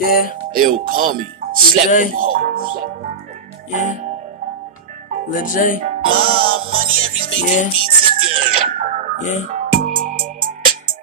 Yeah, Ew, call me. Slap them hoes. yeah. Lil Jay, Mom, MoneyEvery's making Yeah. yeah.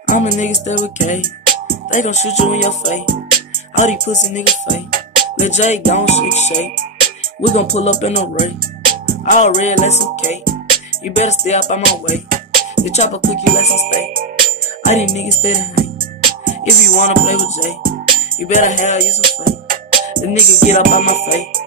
I'm a nigga still with K. They gon' shoot you in your face. All these pussy niggas fake. Lil Jay gon' shake shake. We gon' pull up in a ray. All red like some cake. You better stay up on my way. You chop a cookie like some steak. I these niggas steady hang. If you wanna play with Jay, you better have you some fake. The nigga get up on my face.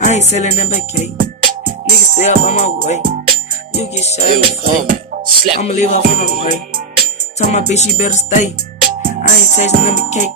I ain't selling them back cake. Nigga stay up on my way. You get shot in the face. I'ma leave off in the way. Tell my bitch she better stay. I ain't tasting them cake.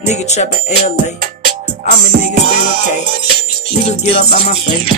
Nigga trapping LA. I'm a nigga stay okay. Nigga get up on my face.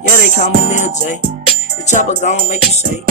Yeah, they call me Lil Jay. The chopper gon' make you shake.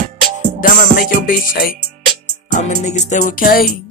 Diamond make your bitch shake. I'm a nigga stay with K.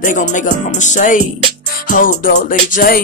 They gon' make a hummer shade. Hold up, like J.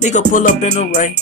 Nigga pull up in the rain.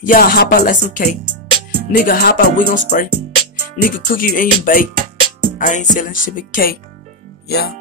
Yeah, hop out like some cake. Nigga hop out, we gon' spray. Nigga cook you and you bake. I ain't selling shit but cake. Yeah.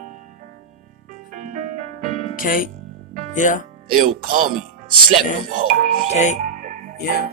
Cake. Yeah. Ew, call me. Slap Yeah. them hoes. Cake. Yeah.